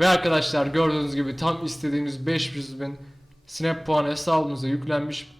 Ve arkadaşlar gördüğünüz gibi tam istediğimiz 500 bin Snap puanı hesabımıza yüklenmiş.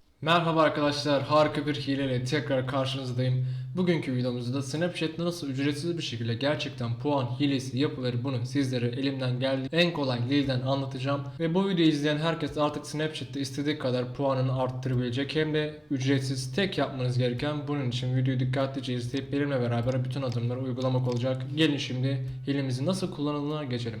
Merhaba arkadaşlar harika bir hileyle tekrar karşınızdayım. Bugünkü videomuzda Snapchat'te nasıl ücretsiz bir şekilde gerçekten puan hilesi yapılır bunu sizlere elimden geldiği en kolay dilden anlatacağım. Ve bu videoyu izleyen herkes artık Snapchat'te istediği kadar puanını arttırabilecek hem de ücretsiz tek yapmanız gereken bunun için videoyu dikkatlice izleyip benimle beraber bütün adımları uygulamak olacak. Gelin şimdi hilemizi nasıl kullanıldığına geçelim.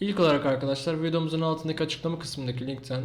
İlk olarak arkadaşlar videomuzun altındaki açıklama kısmındaki linkten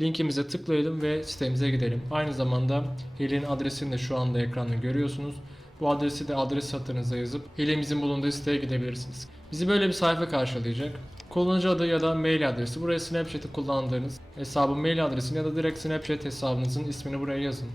linkimize tıklayalım ve sitemize gidelim. Aynı zamanda hilenin adresini de şu anda ekranda görüyorsunuz. Bu adresi de adres satırınıza yazıp hilemizin bulunduğu siteye gidebilirsiniz. Bizi böyle bir sayfa karşılayacak. Kullanıcı adı ya da mail adresi. Buraya Snapchat'i kullandığınız hesabın mail adresini ya da direkt Snapchat hesabınızın ismini buraya yazın.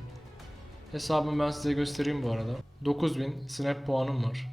Hesabımı ben size göstereyim bu arada. 9000 Snap puanım var.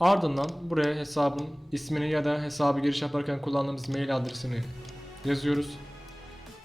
Ardından buraya hesabın ismini ya da hesabı giriş yaparken kullandığımız mail adresini yazıyoruz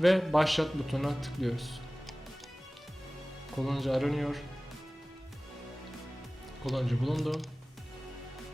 ve başlat butonuna tıklıyoruz. Kullanıcı aranıyor. Kullanıcı bulundu.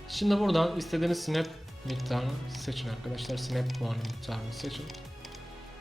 Şimdi buradan istediğiniz snap miktarını seçin arkadaşlar. Snap puanı miktarını seçin.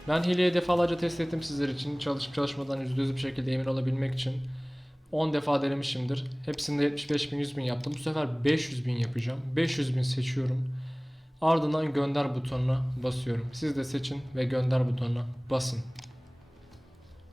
Ben hileyi defalarca test ettim sizler için. Çalışıp çalışmadan %100 bir şekilde emin olabilmek için 10 defa denemişimdir. Hepsinde 75 bin 100 bin yaptım. Bu sefer 500 bin yapacağım. 500 bin seçiyorum. Ardından gönder butonuna basıyorum. Siz de seçin ve gönder butonuna basın.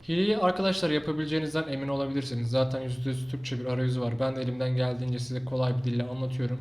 Hileyi arkadaşlar yapabileceğinizden emin olabilirsiniz. Zaten %100 Türkçe bir arayüzü var. Ben de elimden geldiğince size kolay bir dille anlatıyorum.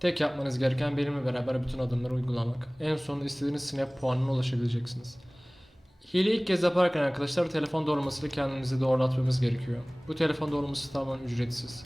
Tek yapmanız gereken benimle beraber bütün adımları uygulamak. En sonunda istediğiniz snap puanına ulaşabileceksiniz. Hile ilk kez yaparken arkadaşlar telefon doğrulmasıyla kendimizi doğrulatmamız gerekiyor. Bu telefon doğrulması tamamen ücretsiz.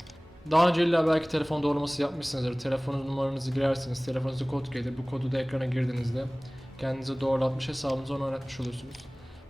Daha önce illa belki telefon doğrulması yapmışsınızdır. Telefonun numaranızı girersiniz. Telefonunuza kod gelir. Bu kodu da ekrana girdiğinizde kendinizi doğrulatmış hesabınızı ona öğretmiş olursunuz.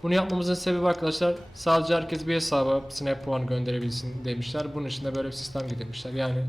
Bunu yapmamızın sebebi arkadaşlar sadece herkes bir hesaba snap puan gönderebilsin demişler. Bunun için de böyle bir sistem getirmişler. Yani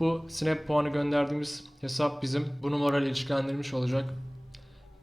bu snap puanı gönderdiğimiz hesap bizim bu numarayla ilişkilendirilmiş olacak.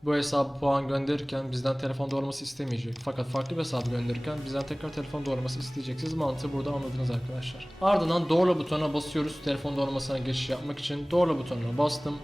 Bu hesabı puan gönderirken bizden telefon doğrulması istemeyecek. Fakat farklı bir hesabı gönderirken bizden tekrar telefon doğrulması isteyecek. Siz mantığı burada anladınız arkadaşlar. Ardından doğrula butonuna basıyoruz. Telefon doğrulmasına geçiş yapmak için doğrula butonuna bastım.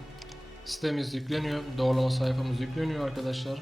Sitemiz yükleniyor. Doğrulama sayfamız yükleniyor arkadaşlar.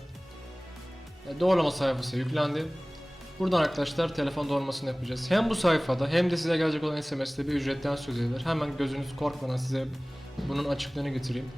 E, Doğrulama sayfası yüklendi. Buradan arkadaşlar telefon doğrulmasını yapacağız. Hem bu sayfada hem de size gelecek olan SMS'te bir ücretten söz edilir. Hemen gözünüz korkmadan size bunun açıklığını getireyim.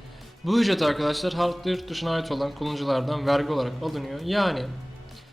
Bu ücret arkadaşlar halk yurt dışına ait olan kullanıcılardan vergi olarak alınıyor. Yani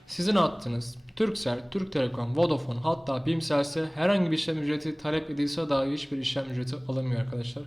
sizin attığınız Turkcell, Türk Telekom, Vodafone hatta Bimsel ise herhangi bir işlem ücreti talep edilse dahi hiçbir işlem ücreti alınmıyor arkadaşlar.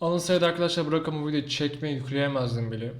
Alınsaydı arkadaşlar bu rakamı bu videoyu çekmeyi yükleyemezdim bile.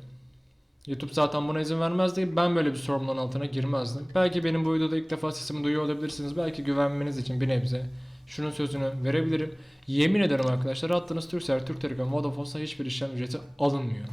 YouTube zaten buna izin vermezdi. Ben böyle bir sorumluluğun altına girmezdim. Belki benim bu videoda ilk defa sesimi duyuyor olabilirsiniz. Belki güvenmeniz için bir nebze şunun sözünü verebilirim. Yemin ederim arkadaşlar attığınız Turkcell, Türk Telekom, Vodafone'sa hiçbir işlem ücreti alınmıyor.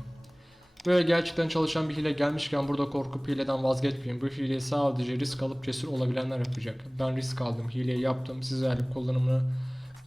Böyle gerçekten çalışan bir hile gelmişken burada korkup hileden vazgeçmeyin. Bu hileyi sadece risk alıp cesur olabilenler yapacak. Ben risk aldım, hileyi yaptım. Sizlerle kullanımını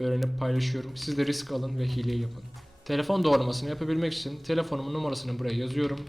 öğrenip paylaşıyorum. Siz de risk alın ve hileyi yapın. Telefon doğrulamasını yapabilmek için telefonumun numarasını buraya yazıyorum.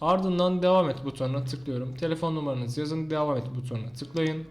Ardından devam et butonuna tıklıyorum. Telefon numaranızı yazın, devam et butonuna tıklayın.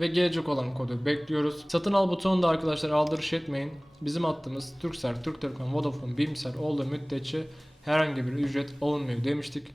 Ve gelecek olan kodu bekliyoruz. Satın al butonunda arkadaşlar aldırış etmeyin. Bizim attığımız Turkcell, Türk Telekom, Vodafone, Bimsel olduğu müddetçe herhangi bir ücret alınmıyor demiştik.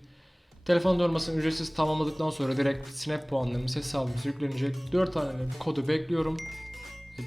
Telefon doğrulmasını ücretsiz tamamladıktan sonra direkt Snap puanlarımız hesabımıza yüklenecek. 4 tane kodu bekliyorum.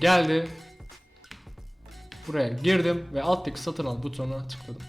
Geldi. Buraya girdim ve alttaki satın al butonuna tıkladım.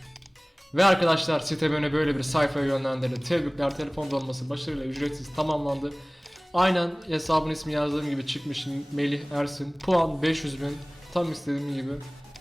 Ve arkadaşlar site beni böyle bir sayfaya yönlendirdi. Tebrikler telefon dolması başarıyla ücretsiz tamamlandı. Aynen hesabın ismi yazdığım gibi çıkmış Melih Ersin. Puan 500 bin. Tam istediğim gibi.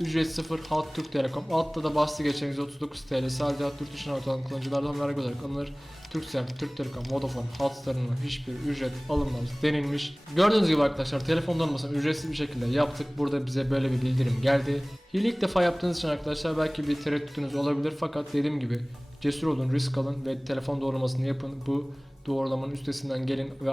Ücret 0 Halk Türk Telekom. Altta da bahsi geçen 139 TL. Sadece Halk Türk dışına ait olan kullanıcılardan vergi olarak alınır. Turkcell, Türk Telekom, Vodafone hatlarına hiçbir ücret alınmaz denilmiş. Gördüğünüz gibi arkadaşlar telefon donmasını ücretsiz bir şekilde yaptık. Burada bize böyle bir bildirim geldi. Hile ilk defa yaptığınız için arkadaşlar belki bir tereddütünüz olabilir fakat dediğim gibi cesur olun, risk alın ve telefon doğrulamasını yapın. Bu doğrulamanın üstesinden gelin ve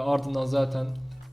ardından zaten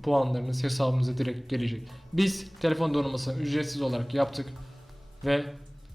puanlarınız hesabınıza direkt gelecek. Biz telefon doğrulamasını ücretsiz olarak yaptık ve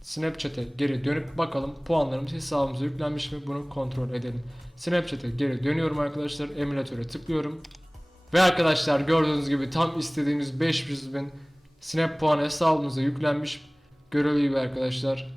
Snapchat'e geri dönüp bakalım puanlarımız hesabımıza yüklenmiş mi bunu kontrol edelim. Snapchat'e geri dönüyorum arkadaşlar. Emülatöre tıklıyorum. Ve arkadaşlar gördüğünüz gibi tam istediğimiz 500 bin Snap puanı hesabımıza yüklenmiş. Görüldüğü gibi arkadaşlar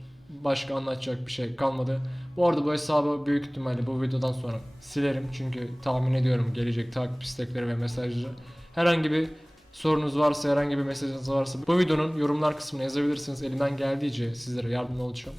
başka anlatacak bir şey kalmadı. Bu arada bu hesabı büyük ihtimalle bu videodan sonra silerim. Çünkü tahmin ediyorum gelecek takip istekleri ve mesajları. Herhangi bir sorunuz varsa, herhangi bir mesajınız varsa bu videonun yorumlar kısmına yazabilirsiniz. Elimden geldiğince sizlere yardımcı olacağım.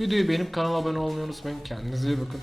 Videoyu beğenip kanala abone olmayı unutmayın. Kendinize iyi bakın.